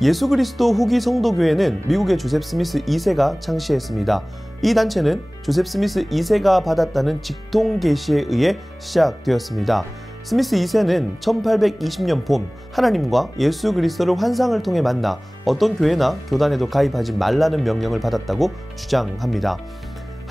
예수 그리스도 후기 성도교회는 미국의 조셉 스미스 2세가 창시했습니다. 이 단체는 조셉 스미스 2세가 받았다는 직통 계시에 의해 시작되었습니다. 스미스 2세는 1820년 봄 하나님과 예수 그리스도를 환상을 통해 만나 어떤 교회나 교단에도 가입하지 말라는 명령을 받았다고 주장합니다.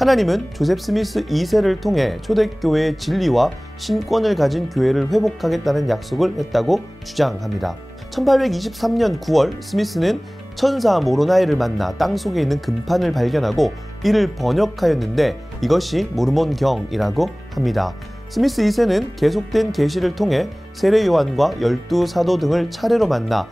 하나님은 조셉 스미스 2세를 통해 초대교회의 진리와 신권을 가진 교회를 회복하겠다는 약속을 했다고 주장합니다. 1823년 9월 스미스는 천사 모로나이를 만나 땅 속에 있는 금판을 발견하고 이를 번역하였는데 이것이 모르몬경이라고 합니다. 스미스 2세는 계속된 계시를 통해 세례 요한과 열두 사도 등을 차례로 만나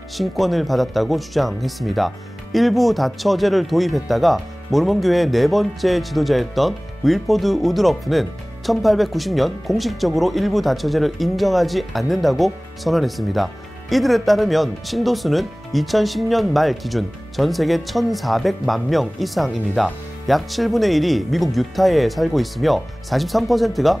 신권을 받았다고 주장했습니다. 일부 다처제를 도입했다가 모르몬교회의 네 번째 지도자였던 윌포드 우드러프는 1890년 공식적으로 일부 다처제를 인정하지 않는다고 선언했습니다. 이들에 따르면 신도수는 2010년 말 기준 전 세계 1,400만 명 이상입니다. 약 7분의 1이 미국 유타에 살고 있으며 43%가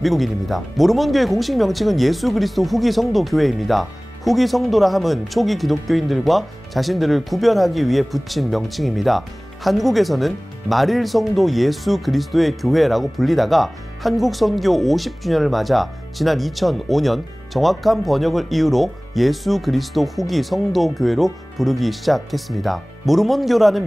미국인입니다. 모르몬교의 공식 명칭은 예수 그리스도 후기 성도 교회입니다. 후기 성도라 함은 초기 기독교인들과 자신들을 구별하기 위해 붙인 명칭입니다. 한국에서는 마릴 성도 예수 그리스도의 교회라고 불리다가 한국 선교 50주년을 맞아 지난 2005년 정확한 번역을 이유로 예수 그리스도 후기 성도 교회로 부르기 시작했습니다. 모르몬교라는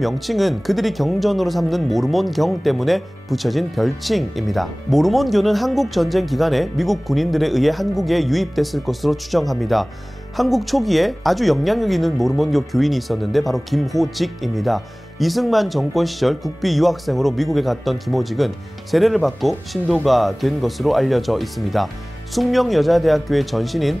명칭은 그들이 경전으로 삼는 모르몬경 때문에 붙여진 별칭입니다. 모르몬교는 한국 전쟁 기간에 미국 군인들에 의해 한국에 유입됐을 것으로 추정합니다. 한국 초기에 아주 영향력 있는 모르몬교 교인이 있었는데 바로 김호직입니다. 이승만 정권 시절 국비 유학생으로 미국에 갔던 김호직은 세례를 받고 신도가 된 것으로 알려져 있습니다. 숙명여자대학교의 전신인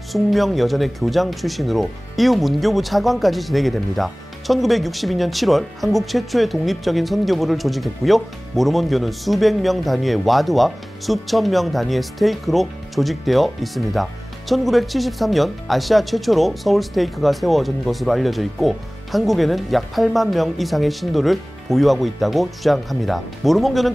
숙명여전의 교장 출신으로 이후 문교부 차관까지 지내게 됩니다. 1962년 7월 한국 최초의 독립적인 선교부를 조직했고요. 모르몬교는 수백 명 단위의 와드와 수천 명 단위의 스테이크로 조직되어 있습니다. 1973년 아시아 최초로 서울 스테이크가 세워진 것으로 알려져 있고 한국에는 약 8만 명 이상의 신도를 보유하고 있다고 주장합니다. 모르몬교는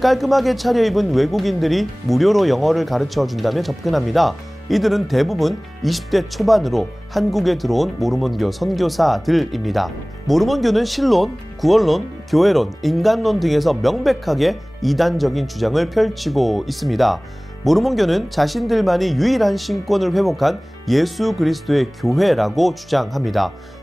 깔끔하게 차려입은 외국인들이 무료로 영어를 가르쳐 준다며 접근합니다. 이들은 대부분 20대 초반으로 한국에 들어온 모르몬교 선교사들입니다. 모르몬교는 신론, 구원론, 교회론, 인간론 등에서 명백하게 이단적인 주장을 펼치고 있습니다. 모르몬교는 자신들만이 유일한 신권을 회복한 예수 그리스도의 교회라고 주장합니다.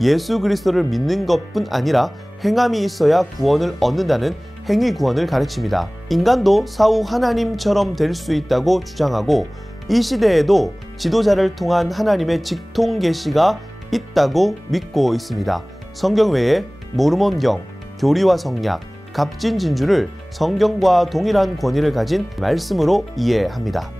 예수 그리스도를 믿는 것뿐 아니라 행함이 있어야 구원을 얻는다는 행위 구원을 가르칩니다. 인간도 사후 하나님처럼 될 수 있다고 주장하고 이 시대에도 지도자를 통한 하나님의 직통 계시가 있다고 믿고 있습니다. 성경 외에 모르몬경, 교리와 성약, 값진 진주를 성경과 동일한 권위를 가진 말씀으로 이해합니다.